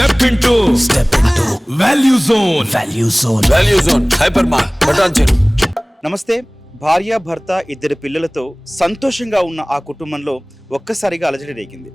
Step into step into value zone value zone value zone hypermart Patancheru నమస్తే భార్య భర్త ఇద్దరు పిల్లలతో సంతోషంగా ఉన్న ఆ కుటుంబంలో ఒక్కసారిగా అలజడి రేగింది.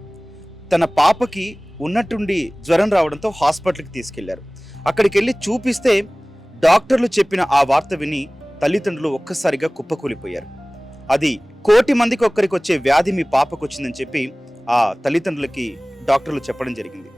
తన పాపకి ఉన్నట్టుండి జ్వరం రావడంతో హాస్పిటల్కి తీసుకెళ్ళారు. అక్కడికి వెళ్ళి చూపిస్తే డాక్టర్లు చెప్పిన ఆ వార్త విని తల్లిదండ్రులు ఒక్కసారిగా కుప్పకూలిపోయారు. అది కోటి మందికి ఒక్కరికి వచ్చే వ్యాధి మీ పాపకు వచ్చిందని చెప్పి ఆ తల్లిదండ్రులకి డాక్టర్లు చెప్పడం జరిగింది.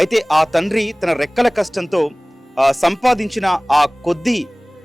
అయితే ఆ తండ్రి తన రెక్కల కష్టంతో సంపాదించిన ఆ కొద్ది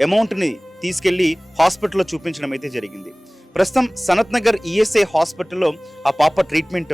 అమౌంట్ని తీసుకెళ్ళి హాస్పిటల్లో చూపించడం అయితే జరిగింది. ప్రస్తుతం సనత్ నగర్ ఈఎస్ఐ హాస్పిటల్లో ఆ పాప ట్రీట్మెంట్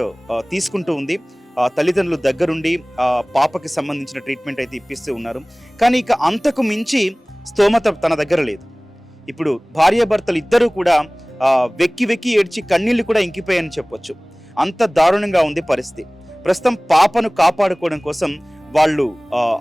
తీసుకుంటూ ఉంది. తల్లిదండ్రులు దగ్గరుండి ఆ పాపకి సంబంధించిన ట్రీట్మెంట్ అయితే ఇప్పిస్తూ ఉన్నారు. కానీ ఇక అంతకు మించి స్తోమత తన దగ్గర లేదు. ఇప్పుడు భార్యాభర్తలు ఇద్దరూ కూడా వెక్కి వెక్కి ఏడ్చి కన్నీళ్ళు కూడా ఇంకిపోయాయని చెప్పొచ్చు. అంత దారుణంగా ఉంది పరిస్థితి. ప్రస్తుతం పాపను కాపాడుకోవడం కోసం వాళ్ళు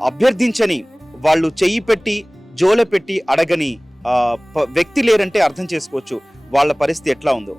అభ్యర్థించని వాళ్ళు చెయ్యి పెట్టి జోల పెట్టి అడగని వ్యక్తి లేరంటే అర్థం చేసుకోవచ్చు. వాళ్ళ పరిస్థితి ఎట్లా ఉందో.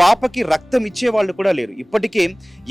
పాపకి రక్తం ఇచ్చే వాళ్ళు కూడా లేరు. ఇప్పటికే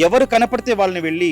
ఎవరు కనపడితే వాళ్ళని వెళ్ళి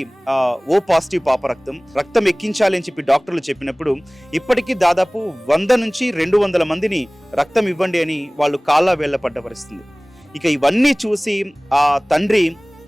ఓ పాజిటివ్ పాప రక్తం రక్తం ఎక్కించాలి అని చెప్పి డాక్టర్లు చెప్పినప్పుడు ఇప్పటికీ దాదాపు వంద నుంచి రెండు వందల మందిని రక్తం ఇవ్వండి అని వాళ్ళు కాళ్ళ వేళ్ళపడ్డ పరిస్థితి ఇక ఇవన్నీ చూసి ఆ తండ్రి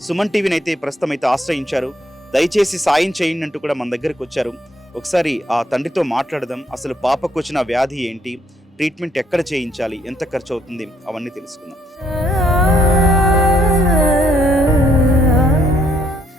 సుమన్ టీవీని అయితే ప్రస్తుతం అయితే ఆశ్రయించారు. దయచేసి సాయం చేయండి అంటూ కూడా మన దగ్గరకు వచ్చారు. ఒకసారి ఆ తండ్రితో మాట్లాడదాం. అసలు పాపకు వచ్చిన వ్యాధి ఏంటి? ట్రీట్మెంట్ ఎక్కడ చేయించాలి? ఎంత ఖర్చు అవుతుంది అవన్నీ తెలుసుకుందాం.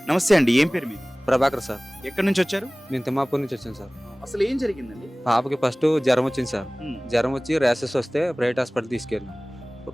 నమస్తే అండి. ఏం పేరు మీది? ప్రభాకర్ సార్. ఎక్కడి నుంచి వచ్చారు? నేను తిమ్మాపూర్ నుంచి వచ్చాను సార్. అసలు ఏం జరిగిందండి? పాపకి ఫస్ట్ జ్వరం వచ్చింది సార్. జ్వరం వచ్చి ర్యాసెస్ వస్తే ప్రైవేట్ హాస్పిటల్ తీసుకెళ్ళాం.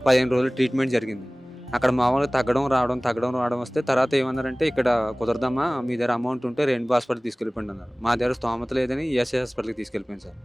పదిహేను రోజులు ట్రీట్మెంట్ జరిగింది. అక్కడ మామూలుగా తగ్గడం రావడం తగ్గడం రావడం వస్తే తర్వాత ఏమన్నారంటే ఇక్కడ కుదరదమ్మా మీ దగ్గర అమౌంట్ ఉంటే రెయిన్బో హాస్పిటల్ తీసుకెళ్ళిపోండి అన్నారు. మా దగ్గర స్తోమత లేదని ఈఎస్ఐ హాస్పిటల్కి తీసుకెళ్ళిపోయాను సార్.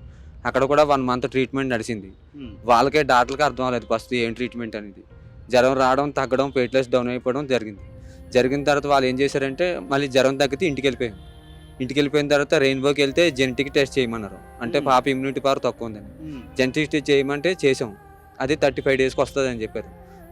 అక్కడ కూడా వన్ మంత్ ట్రీట్మెంట్ నడిచింది. వాళ్ళకే డాక్టర్కి అర్థం అవ్వలేదు ఫస్ట్ ఏం ట్రీట్మెంట్ అనేది. జ్వరం రావడం తగ్గడం పెయిట్లెస్ డౌన్ అయిపోవడం జరిగింది. జరిగిన తర్వాత వాళ్ళు ఏం చేశారంటే మళ్ళీ జ్వరం తగ్గితే ఇంటికి వెళ్ళిపోయాం ఇంటికి వెళ్ళిపోయిన తర్వాత రెయిన్బోకి వెళ్తే జెనెటిక్ టెస్ట్ చేయమన్నారు. అంటే. పాప ఇమ్యూనిటీ పవర్ తక్కువ ఉందని. జెనెటిక్ టెస్ట్ చేయమంటే చేసాం అది థర్టీ ఫైవ్ డేస్కి వస్తుంది అని చెప్పారు.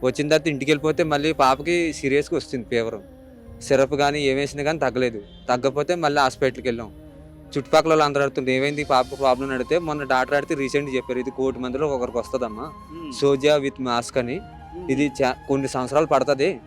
వచ్చిన తర్వాత ఇంటికి వెళ్ళిపోతే మళ్ళీ పాపకి సీరియస్గా వస్తుంది ఫీవర్ సిరప్ కానీ ఏం వేసినా కానీ తగ్గలేదు. తగ్గకపోతే మళ్ళీ హాస్పిటల్కి వెళ్ళాం. చుట్టుపక్కల వాళ్ళు అందరూ అడుగుతుంది ఏమైంది పాప ప్రాబ్లం అడిగితే మొన్న డాక్టర్ అడిగితే రీసెంట్ చెప్పారు ఇది కోటి మందిలో ఒకరికి వస్తుందమ్మా. సోజియా విత్ మాస్క్ అని. ఇది చా- కొన్ని సంవత్సరాలు పడుతుంది.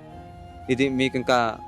ఇది మీకు ఇంకా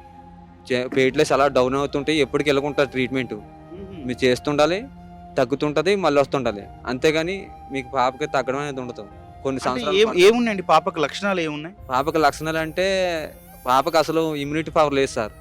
పేట్లెస్ అలా డౌన్ అవుతుంటే ఎప్పటికి వెళ్ళకుంటారు ట్రీట్మెంట్ మీరు చేస్తుండాలి తగ్గుతుంటది మళ్ళీ వస్తుండాలి. అంతేగాని మీకు పాపకి తగ్గడం అనేది ఉండదు. కొన్ని సంవత్సరాలు ఏం-. ఏమున్నాయండి? పాపకు లక్షణాలు ఏమున్నాయి? పాపకి లక్షణాలు అంటే పాపకి అసలు ఇమ్యూనిటీ పవర్ లేదు సార్.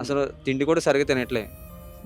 అసలు తిండి కూడా సరిగ్గా తినట్లే.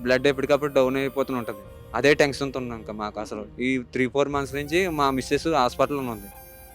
బ్లడ్ ఎప్పటికప్పుడు డౌన్ అయిపోతూ ఉంటుంది. అదే టెన్షన్తో ఉన్నాం ఇంకా మాకు అసలు. ఈ త్రీ ఫోర్ మంత్స్ నుంచి మా మిస్సెస్ హాస్పిటల్లో ఉంది.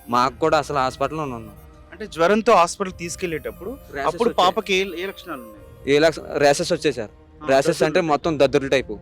మాకు కూడా అసలు హాస్పిటల్లో ఉన్నాం. అంటే జ్వరంతో హాస్పిటల్ తీసుకెళ్ళేటప్పుడు అప్పుడు పాపకి ఏ ఏ లక్షణాలు ఉన్నాయి? ఏ లక్ష ర్యాసెస్ వచ్చేసారు ర్యాసెస్ అంటే మొత్తం దద్దురు టైపు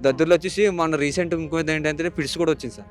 దద్దుర్లు వచ్చేసి మొన్న రీసెంట్ ఇంకోటి ఏంటంటే పిడిసి కూడా వచ్చింది సార్.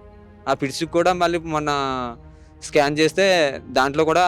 ఆ పిడిసికి కూడా మళ్ళీ మొన్న స్కాన్ చేస్తే దాంట్లో కూడా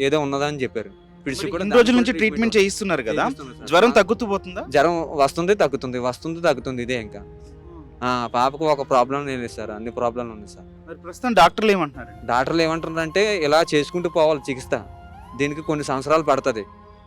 ఏదో ఉన్నదని చెప్పారు. పిడిసి కూడా ఇన్ని రోజుల నుంచి ట్రీట్మెంట్ చేయిస్తున్నారు కదా? జ్వరం తగ్గుతూ పోతుందా? జ్వరం వస్తుంది తగ్గుతుంది వస్తుంది తగ్గుతుంది ఇదే ఇంకా. ఆ, పాపకు ఒక ప్రాబ్లం లేదు సార్ అన్ని ప్రాబ్లం ఉంది సార్. మరి ప్రస్తుతం డాక్టర్లు ఏమంటున్నారు? డాక్టర్లు ఏమంటారంటే ఇలా చేసుకుంటూ పోవాలి చికిత్స. దీనికి కొన్ని సంవత్సరాలు పడుతుంది.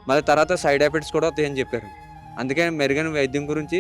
మళ్ళీ తర్వాత సైడ్ ఎఫెక్ట్స్ కూడా వస్తాయని చెప్పారు. అందుకే మెరుగైన వైద్యం గురించి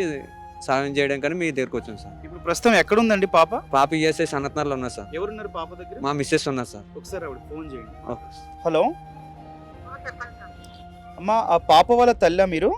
సాయం చేయడం కానీ మీ దగ్గరకు వచ్చాం సార్. ఇప్పుడు ప్రస్తుతం ఎక్కడ ఉందండి పాప పాప ఈఎస్ఐ సనత్నర్లో ఉన్నారు సార్. ఎవరున్నారు పాప దగ్గర? మా మిస్సెస్ ఉన్నారు సార్. ఒకసారి ఆవిడ ఫోన్ చేయండి. ఓకే. హలో? అమ్మా ఆ పాప వాళ్ళ తల్లా మీరు?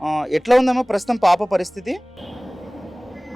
ఆ, ఎట్లా ఉందమ్మా ప్రస్తుతం పాప పరిస్థితి?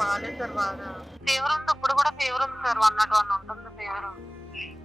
బాగాలేదు సార్ బాగా. ఫీవర్ ఉంది ఇప్పుడు కూడా ఫీవర్ ఉంది సార్ వన్ నాట్ వన్ ఉంటుంది ఫీవర్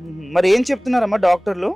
మ్మ్. మరి ఏం చెప్తున్నారమ్మా డాక్టర్లు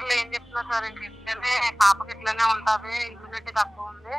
డాక్టర్లు ఏం చెప్తున్నారు సార్? ఇట్లనే పాపకి ఇట్లనే ఉంటది ఇమ్యూనిటీ తక్కువ ఉంది.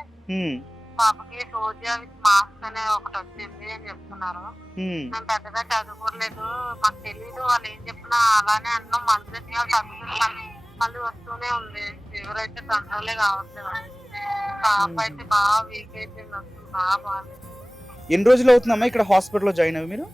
పాపకి సోజియా విత్ మాస్క్ అనే ఒకటి వచ్చింది అని చెప్తున్నారు. మ్మ్. పెద్దగా చదువుకోలేదు మాకు తెలియదు వాళ్ళు ఏం చెప్పినా అలానే అన్నాం మంత్లీ తగ్గుతుంది మళ్ళీ మళ్ళీ వస్తూనే ఉంది. ఫీవర్ అయితే కంట్రోలే కావట్లేదు. పాప అయితే బాగా వీక్ అయిపోయింది అసలు బాగా బాగాలేదు. ఎన్ని రోజులు అవుతుందమ్మా ఇక్కడ హాస్పిటల్లో జాయిన్ అయ్యి మీరు?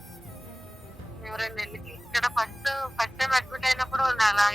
రెండు నెలలకి ఇక్కడ ఫస్ట్ ఫస్ట్ టైం అడ్మిట్ అయినప్పుడు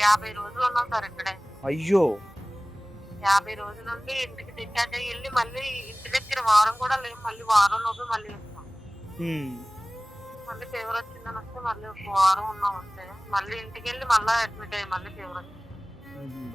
యాభై రోజులు ఉన్నాం సార్ ఇక్కడే. అయ్యో. యాభై రోజుల నుండి ఇంటికి డిశ్చార్జ్ అయ్యి వెళ్ళి మళ్ళీ ఇంటి దగ్గర వారం కూడా లేవు మళ్ళీ వారం లోపు మళ్ళీ వస్తాం. మ్మ్. మళ్ళీ ఫీవర్ వచ్చిందని వస్తే మళ్ళీ ఒక వారం ఉన్నాం అంతే. మళ్ళీ ఇంటికి వెళ్ళి మళ్ళీ అడ్మిట్ అయ్యి మళ్ళీ ఫీవర్ వచ్చింది.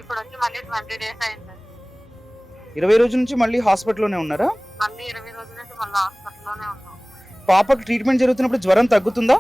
ఇప్పుడు వచ్చి మళ్ళీ ట్వంటీ డేస్ అయింది. ఇరవై రోజుల నుంచి మళ్ళీ హాస్పిటల్లోనే ఉన్నారా? మళ్ళీ ఇరవై రోజుల నుంచి మళ్ళీ హాస్పిటల్లోనే ఉన్నాం. పాపకి ట్రీట్మెంట్ జరుగుతున్నప్పుడు జ్వరం తగ్గుతుందా?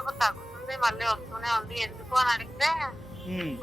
జరిగేటప్పుడు తగ్గుతుంది మళ్ళీ వస్తూనే ఉంది. ఎందుకు అని అడిగితే.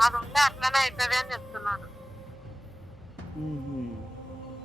అది ఉంటే అట్లనే అవుతుంది అని చెప్తున్నారు.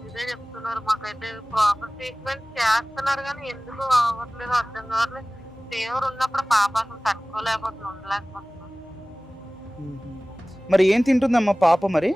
ఇదే చెప్తున్నారు. మాకైతే ప్రాపర్ ట్రీట్మెంట్ చేస్తున్నారు కానీ ఎందుకు అవ్వట్లేదు అర్థం కావట్లేదు. ఫీవర్ ఉన్నప్పుడు పాప అసలు తట్టుకోలేకపోతుంది ఉండలేకపోతున్నాం మ్మ్. మరి ఏం తింటుందమ్మా పాప మరి?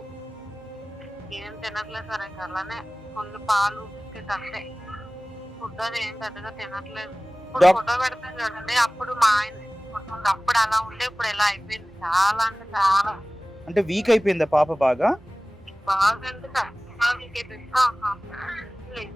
ఏం తినట్లేదు సార్ అలానే. కొన్ని పాలు బిస్కెట్ అంతే. ఫుడ్ అది ఏం పెద్దగా తినట్లేదు. ఇప్పుడు ఫోటో పెడితే చూడండి అప్పుడు మా ఆయన అప్పుడు అలా ఉండే ఇప్పుడు ఇలా అయిపోయింది చాలా అంటే చాలా అంటే వీక్ అయిపోయిందా పాప బాగా బాగా అంటే చాలా weak అయిపోయింది. ఆహా. లేదు.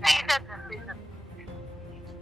తీసేద్దాం, తీసేద్దాం.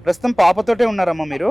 ప్రస్తుతం పాపతోటే ఉన్నారమ్మా మీరు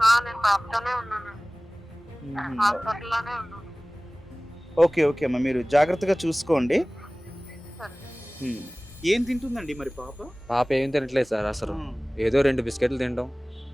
ఆ, నేను పాపతోనే ఉన్నాను మ్మ్. హాస్పిటల్లోనే ఉన్నాను ఓకే ఓకే అమ్మా మీరు జాగ్రత్తగా చూసుకోండి సరే. ఏం తింటుందండి మరి పాప? పాప ఏం తినట్లేదు సార్ అసలు. ఏదో రెండు బిస్కెట్లు తినడం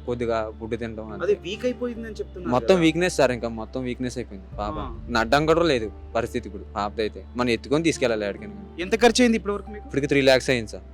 కొద్దిగా గుడ్డు తినడం. అదే వీక్ అయిపోయిందని చెప్తున్నారు మొత్తం. వీక్నెస్ సార్ ఇంకా మొత్తం వీక్నెస్ అయిపోయింది పాప. నడ్డం కూడా లేదు పరిస్థితి ఇప్పుడు పాపది అయితే. మనం ఎత్తుకొని తీసుకెళ్ళాలి ఎంత ఖర్చు అయింది ఇప్పటి వరకు మీకు? ఇప్పటికి త్రీ ల్యాక్స్ అయింది సార్.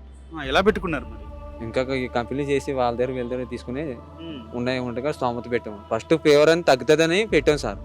ఎలా పెట్టుకున్నారు మరి? ఇంకా ఈ కంపెనీ చేసి వాళ్ళ దగ్గర వీళ్ళ దగ్గర తీసుకుని. ఉన్నాయి ఉండగా స్తోమత పెట్టాం ఫస్ట్ ఫీవర్ అని తగ్గుతుందని పెట్టాం సార్.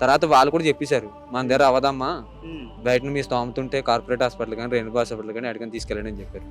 తర్వాత వాళ్ళు కూడా చెప్పేశారు మన దగ్గర అవదమ్మా మ్మ్. బయట మీ స్తోమత ఉంటే కార్పొరేట్ హాస్పిటల్ కానీ రెయిన్బో హాస్పిటల్ కానీ ఎక్కడికైనా తీసుకెళ్ళండి అని చెప్పారు.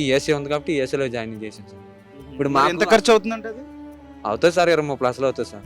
ఈఎస్సీ ఉంది కాబట్టి ఈఎస్సీలో జాయిన్ చేసాం సార్. ఇప్పుడు మాకు- ఎంత ఖర్చు అవుతుందంటే అది? అవుతుంది సార్ ఇరవై ముప్పై లక్షలు అవుతుంది సార్?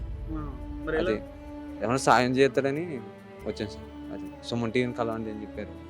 అది ఏమైనా సాయం చేస్తాడని వచ్చాను సార్. అది సుమన్ టీవీని కలవండి అని చెప్పారు.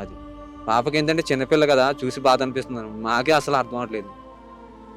అది. పాపకి ఏంటంటే చిన్నపిల్ల కదా చూసి బాధ అనిపిస్తుంది మాకే అసలు అర్థం అవ్వట్లేదు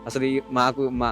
అసలు ఈ మాకు మా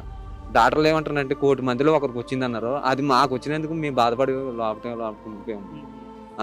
డాక్టర్లు ఏమంటారంటే కోటి మందిలో ఒకరికి వచ్చింది అన్నారు అది మాకు వచ్చినందుకు మేము బాధపడి లోపల లోపలిపోయాము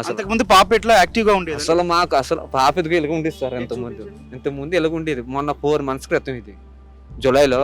అసలు ముందు పాప ఎట్లా యాక్టివ్గా ఉండేది? అసలు మాకు అసలు పాప ఎదుగు ఎలుగు ఉండేది సార్ ఇంత ముందు? ఇంత ముందు ఎలుగు ఉండేది. మొన్న ఫోర్ మంత్స్ క్రితం ఇది. జూలైలో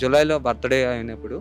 జూలైలో బర్త్డే అయినప్పుడు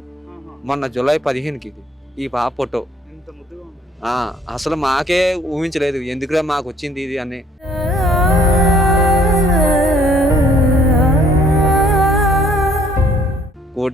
మొన్న జూలై పదిహేనుకి ఇది ఈ పాప ఫోటో. అసలు మాకే ఊహించలేదు. ఎందుకురా మాకు వచ్చింది ఇది అని.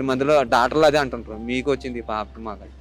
మందిలో డాక్టర్లు అదే అంటుంటారు. మీకు వచ్చింది ఈ పాపకి మాకు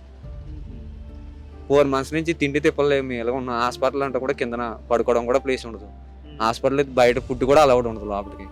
ఫోర్ మంత్స్ నుంచి తిండి తిప్పలేము ఎలా ఉన్న హాస్పిటల్ అంటే కూడా కిందన పడుకోవడం కూడా ప్లేస్ ఉండదు. హాస్పిటల్ బయట ఫుడ్ కూడా అలౌడ్ ఉండదు లోపలికి.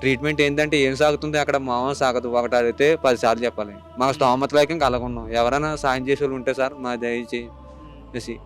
ట్రీట్మెంట్ ఏంటంటే ఏం సాగుతుంది అక్కడ మామూలు సాగదు. ఒకటి అడిగితే పది సార్లు చెప్పాలి. మాకు స్తోమత లేక ఇంకా అలాగ ఉన్నాం. ఎవరైనా సాయం చేసే వాళ్ళు ఉంటే సార్ మా దయచేసి.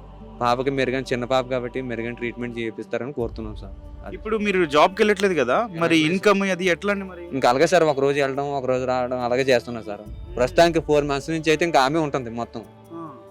పాపకి మెరుగైన చిన్న పాప కాబట్టి మెరుగైన ట్రీట్మెంట్ చేపిస్తారని కోరుతున్నాం సార్. ఇప్పుడు మీరు జాబ్కి వెళ్ళట్లేదు కదా మరి. ఇన్కమ్ అది ఎట్లా అండి మరి? ఇంకా అలాగే సార్ ఒక రోజు వెళ్ళడం ఒక రోజు రావడం అలాగే చేస్తున్నాం సార్. ప్రస్తుతానికి ఫోర్ మంత్స్ నుంచి అయితే ఇంకా ఆమె ఉంటుంది మొత్తం.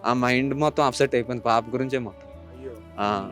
ఆ, మైండ్ మొత్తం అప్సెట్ అయిపోయింది పాప గురించే మొత్తం. అయ్యో. ఆ,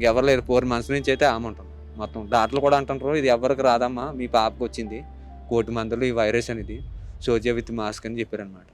ఎవరు లేరు ఫోర్ మంత్స్ నుంచి అయితే ఆమె ఉంటుంది మొత్తం. డాక్టర్లు కూడా అంటుంటారు ఇది ఎవరికి రాదమ్మా మీ పాపకు వచ్చింది. కోటి మందులు ఈ వైరస్ అనేది సోజియా విత్ మాస్క్ అని చెప్పారు అనమాట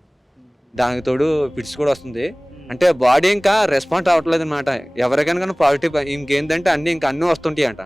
దానికి తోడు పిట్స్ కూడా వస్తుంది. అంటే బాడీ ఇంకా రెస్పాండ్ అవ్వట్లేదు అనమాట ఎవరికైనా కానీ పాజిటివ్ ఇంకేంటంటే అన్ని ఇంకా అన్నీ వస్తుంటాయి అంట.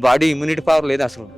బాడీ ఇమ్యూనిటీ పవర్ లేదు అసలు.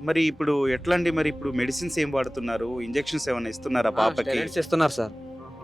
మరి ఇప్పుడు ఎట్లా అండి మరి ఇప్పుడు మెడిసిన్స్ ఏం వాడుతున్నారు? ఇంజెక్షన్స్ ఏమైనా ఇస్తున్నారా పాపకి? స్టెరాయిడ్స్ ఇస్తున్నారు సార్.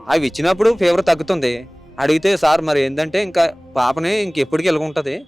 అవి ఇచ్చినప్పుడు ఫీవర్ తగ్గుతుంది. అడిగితే సార్ మరి ఏంటంటే ఇంకా పాపని ఇంకెప్పటికీ ఉంటుంది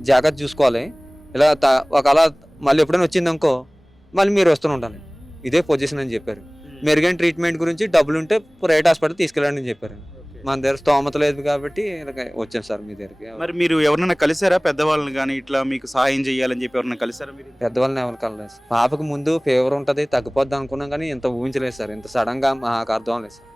జాగ్రత్త చూసుకోవాలి. ఇలా త- ఒకవేళ మళ్ళీ ఎప్పుడైనా వచ్చింది అనుకో మళ్ళీ మీరు వస్తూనే ఉండాలి. ఇదే పొజిషన్ అని చెప్పారు. మెరుగైన ట్రీట్మెంట్ గురించి డబ్బులు ఉంటే ప్రైవేట్ హాస్పిటల్ తీసుకెళ్ళండి అని చెప్పారు. మన దగ్గర స్తోమత లేదు కాబట్టి ఇలాగ వచ్చాను సార్ మీ దగ్గరికి. మరి మీరు ఎవరైనా కలిసారా? పెద్దవాళ్ళని కానీ ఇట్లా మీకు సహాయం చేయాలని చెప్పి ఎవరైనా కలిసారా మీరు? పెద్దవాళ్ళని ఎవరు కలలేదు. పాపకు ముందు ఫీవర్ ఉంటుంది తగ్గిపోద్ది అనుకున్నాం కానీ ఇంత ఊహించలేదు సార్. ఇంత సడన్గా మాకు అర్థం లేదు సార్.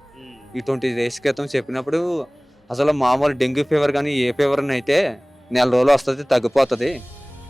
ఉమ్. ఈ ట్వంటీ డేస్ క్రితం చెప్పినప్పుడు అసలు మామూలు డెంగ్యూ ఫీవర్ కానీ ఏ ఫీవర్ అయితే నెల రోజులు వస్తుంది తగ్గిపోతుంది.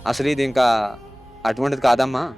అసలు ఇది ఇంకా అటువంటిది కాదమ్మా.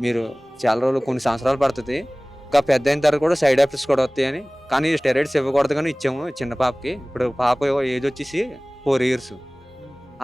మీరు చాలా రోజులు కొన్ని సంవత్సరాలు పడుతుంది. ఇంకా పెద్ద అయిన తర్వాత కూడా సైడ్ ఎఫెక్ట్స్ కూడా వస్తాయని. కానీ స్టెరాయిడ్స్ ఇవ్వకూడదు కానీ ఇచ్చాము చిన్న పాపకి. ఇప్పుడు పాప ఏజ్ వచ్చేసి ఫోర్ ఇయర్స్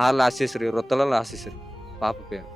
ఆరు లాస్ట్ చేసారు వృత్తలో లాస్ట్ చేసారు పాప పేరు.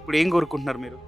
ఇప్పుడు ఏం కోరుకుంటున్నారు మీరు?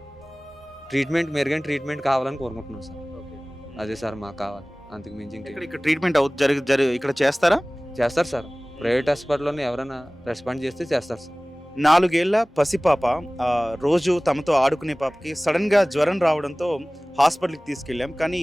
ట్రీట్మెంట్ మెరుగైన ట్రీట్మెంట్ కావాలని కోరుకుంటున్నాం సార్. అదే సార్ మాకు కావాలి. అంతకు మించి ఇక్కడ ఇంకేం ఇక్కడ ట్రీట్మెంట్ జరుగు జరు ఇక్కడ చేస్తారా? చేస్తారు సార్. ప్రైవేట్ హాస్పిటల్లోనే ఎవరైనా రెస్పాండ్ చేస్తే చేస్తారు సార్. నాలుగేళ్ళ పసిపాప రోజు తమతో ఆడుకునే పాపకి సడన్గా జ్వరం రావడంతో హాస్పిటల్కి తీసుకెళ్ళాం. కానీ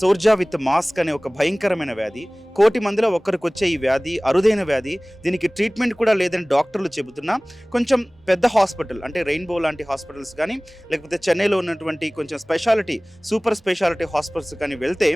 సోర్జా విత్ మాస్క్ అనే ఒక భయంకరమైన వ్యాధి. కోటి మందిలో ఒక్కరికి వచ్చే ఈ వ్యాధి అరుదైన వ్యాధి. దీనికి ట్రీట్మెంట్ కూడా లేదని డాక్టర్లు చెబుతున్నా. కొంచెం పెద్ద హాస్పిటల్ అంటే రెయిన్బో లాంటి హాస్పిటల్స్ కానీ లేకపోతే చెన్నైలో ఉన్నటువంటి కొంచెం స్పెషాలిటీ సూపర్ స్పెషాలిటీ హాస్పిటల్స్ కానీ వెళ్తే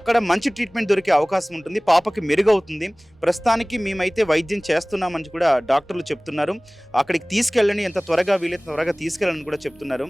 అక్కడ మంచి ట్రీట్మెంట్ దొరికే అవకాశం ఉంటుంది. పాపకి మెరుగవుతుంది. ప్రస్తుతానికి మేమైతే వైద్యం చేస్తున్నామని కూడా డాక్టర్లు చెప్తున్నారు. అక్కడికి తీసుకెళ్ళని ఎంత త్వరగా వీలైతే త్వరగా తీసుకెళ్ళని కూడా చెప్తున్నారు.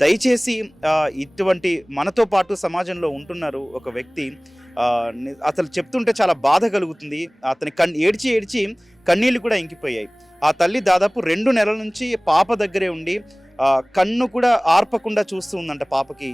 దయచేసి ఇటువంటి మనతో పాటు సమాజంలో ఉంటున్నారు ఒక వ్యక్తి అతను అసలు చెప్తుంటే చాలా బాధ కలుగుతుంది. అతని కన్ ఏడ్చి ఏడ్చి కన్నీళ్ళు కూడా ఇంకిపోయాయి. ఆ తల్లి దాదాపు రెండు నెలల నుంచి పాప దగ్గరే ఉండి కన్ను కూడా ఆర్పకుండా చూస్తూ ఉందంట పాపకి.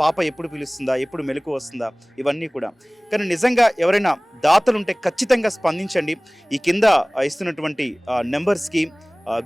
పాప ఎప్పుడు పిలుస్తుందా ఎప్పుడు మెలకు వస్తుందా ఇవన్నీ కూడా. కానీ నిజంగా ఎవరైనా దాతలు ఉంటే ఖచ్చితంగా స్పందించండి. ఈ కింద ఇస్తున్నటువంటి నెంబర్స్కి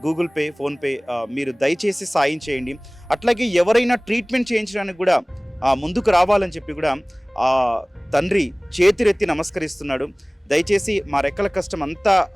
గూగుల్ పే ఫోన్పే మీరు దయచేసి సాయం చేయండి. అట్లాగే ఎవరైనా ట్రీట్మెంట్ చేయించడానికి కూడా ముందుకు రావాలని చెప్పి కూడా ఆ తండ్రి చేతిరెత్తి నమస్కరిస్తున్నాడు. దయచేసి మా రెక్కల కష్టం అంతా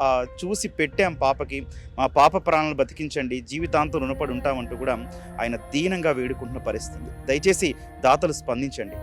చూసి పెట్టాం పాపకి. మా పాప ప్రాణాలు బతికించండి. జీవితాంతం రుణపడి ఉంటామంటూ కూడా ఆయన దీనంగా వేడుకుంటున్న పరిస్థితి. దయచేసి దాతలు స్పందించండి.